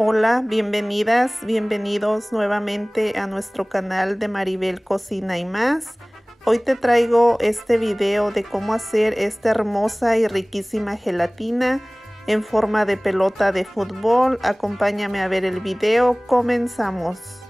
Hola, bienvenidas, bienvenidos nuevamente a nuestro canal de Maribel Cocina y más. Hoy te traigo este video de cómo hacer esta hermosa y riquísima gelatina en forma de pelota de fútbol. Acompáñame a ver el video, comenzamos.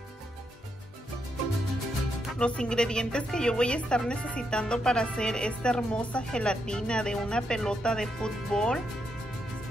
Los ingredientes que yo voy a estar necesitando para hacer esta hermosa gelatina de una pelota de fútbol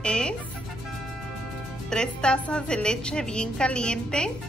es 3 tazas de leche bien caliente,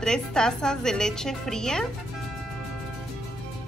3 tazas de leche fría,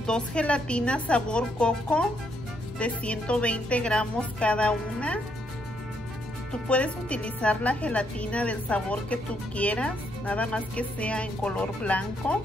2 gelatinas sabor coco de 120 gramos cada una. Tú puedes utilizar la gelatina del sabor que tú quieras, nada más que sea en color blanco.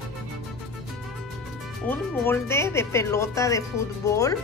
Un molde de pelota de fútbol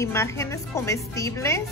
imágenes comestibles.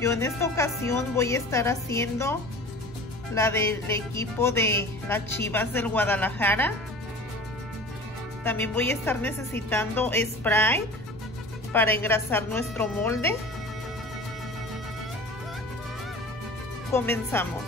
Yo en esta ocasión voy a estar haciendo la del equipo de las Chivas del Guadalajara. También voy a estar necesitando Sprite para engrasar nuestro molde. Comenzamos.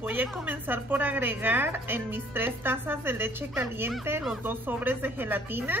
Voy a comenzar por agregar en mis tres tazas de leche caliente los dos sobres de gelatina.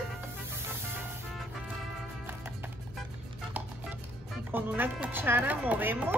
Con una cuchara movemos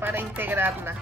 para integrarla.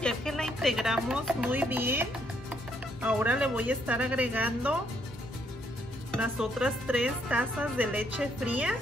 Ya que la integramos muy bien, ahora le voy a estar agregando las otras tres tazas de leche fría.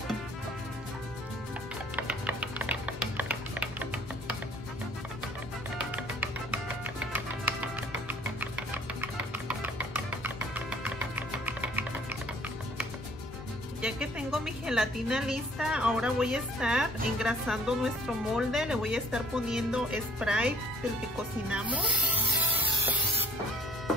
Ya que tengo mi gelatina lista, ahora voy a estar engrasando nuestro molde. Le voy a estar poniendo Sprite del que cocinamos.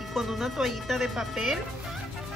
Y con una toallita de papel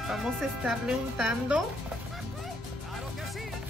Vamos a estarle untando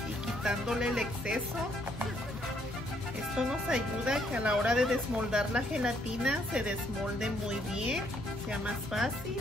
y quitándole el exceso. Esto nos ayuda a que a la hora de desmoldar la gelatina se desmolde muy bien, sea más fácil.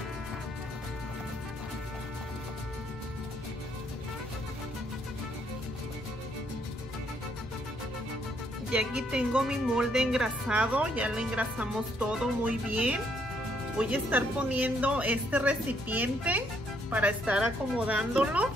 Y aquí tengo mi molde engrasado, ya le engrasamos todo muy bien. Voy a estar poniendo este recipiente para estar acomodándolo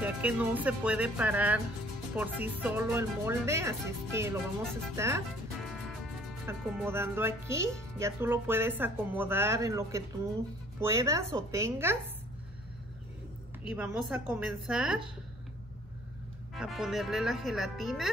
ya que no se puede parar por sí solo el molde así es que lo vamos a estar acomodando aquí. Ya tú lo puedes acomodar en lo que tú puedas o tengas. Y vamos a comenzar a ponerle la gelatina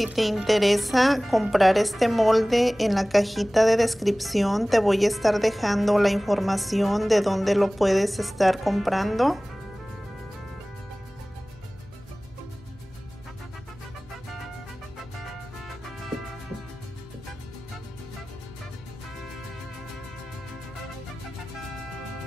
Si te interesa comprar este molde, en la cajita de descripción te voy a estar dejando la información de dónde lo puedes estar comprando.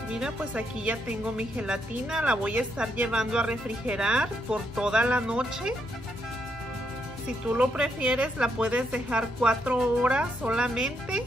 Mira, pues aquí ya tengo mi gelatina, la voy a estar llevando a refrigerar por toda la noche si tú lo prefieres, la puedes dejar cuatro horas solamente.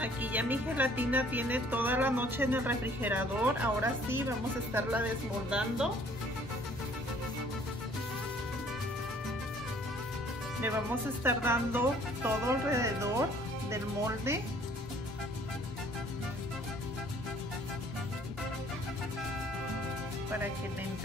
Aquí ya mi gelatina tiene toda la noche en el refrigerador. Ahora sí, vamos a estarla desmoldando. Le vamos a estar dando todo alrededor del molde.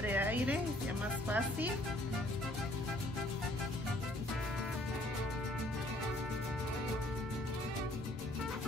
Entre aire sea más fácil.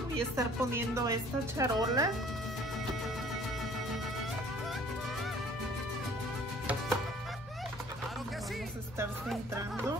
voy a estar poniendo esta charola. Vamos a estar centrando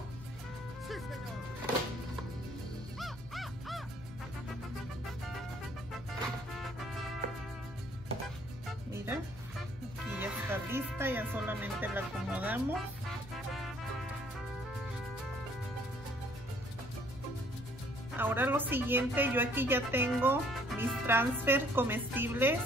Ahora lo siguiente, yo aquí ya tengo mis transfer comestibles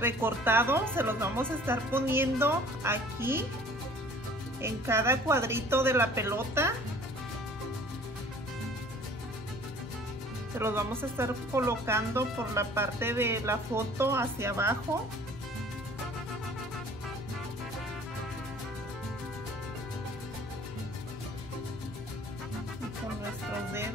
recortados. Se los vamos a estar poniendo aquí en cada cuadrito de la pelota. Se los vamos a estar colocando por la parte de la foto hacia abajo.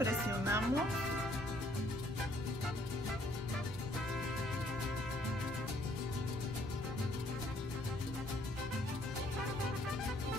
Presionamos.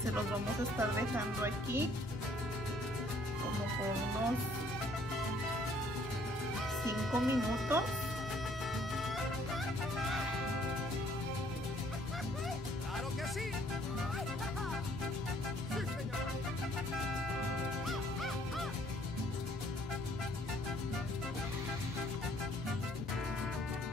Se los vamos a estar dejando aquí como por unos 5 minutos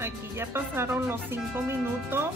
Aquí ya pasaron los 5 minutos.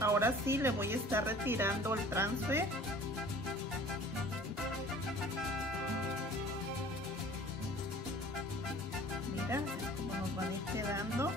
Ahora sí le voy a estar retirando el transfer. Mira, como nos van a ir quedando.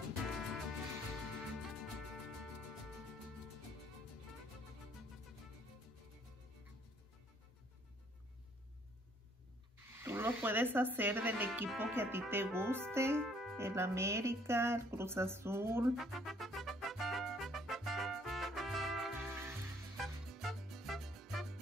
Puedes hacer del equipo que a ti te guste el América, el Cruz Azul.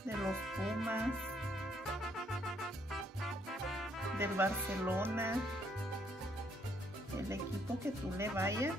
De los Pumas. Del Barcelona. El equipo que tú le vayas.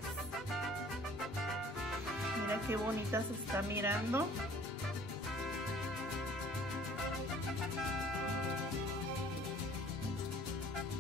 Mira qué bonita se está mirando.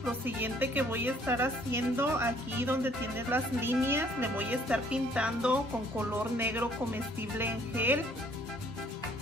Lo siguiente que voy a estar haciendo aquí donde tienes las líneas le voy a estar pintando con color negro comestible en gel.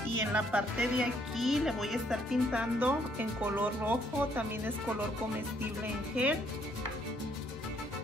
Y en la parte de aquí le voy a estar pintando en color rojo también es color comestible en gel.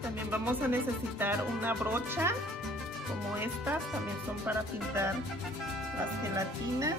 También vamos a necesitar una brocha como estas también son para pintar las gelatinas.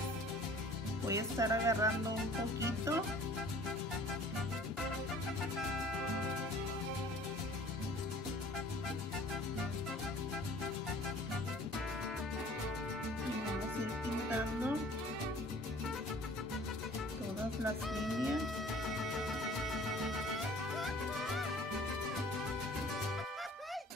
Voy a estar agarrando un poquito las líneas.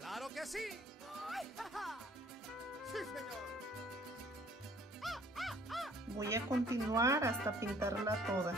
¡Claro que sí! ¡Sí, señor! Voy a continuar hasta pintarla toda.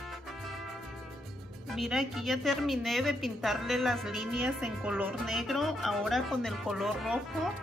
Mira, aquí ya terminé de pintarle las líneas en color negro. Ahora con el color rojo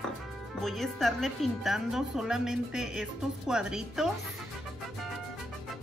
voy a estarle pintando solamente estos cuadritos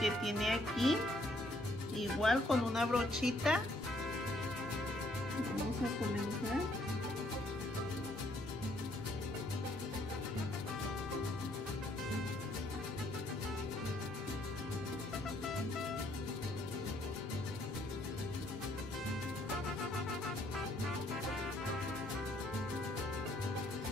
que tiene aquí igual con una brochita vamos a comenzar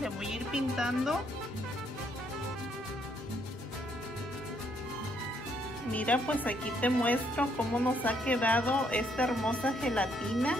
le voy a ir pintando. Mira pues aquí te muestro cómo nos ha quedado esta hermosa gelatina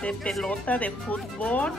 de pelota de fútbol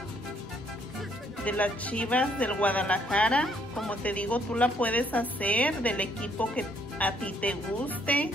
de las chivas del Guadalajara. Como te digo tú la puedes hacer del equipo que a ti te guste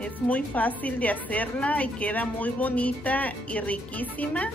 es muy fácil de hacerla y queda muy bonita y riquísima.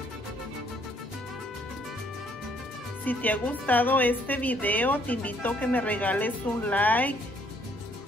Si te ha gustado este video, te invito a que me regales un like,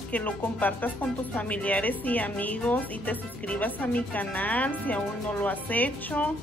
que lo compartas con tus familiares y amigos y te suscribas a mi canal si aún no lo has hecho.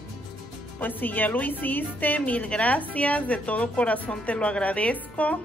Pues si ya lo hiciste, mil gracias, de todo corazón te lo agradezco.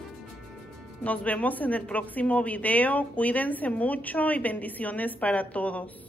Nos vemos en el próximo video. Cuídense mucho y bendiciones para todos.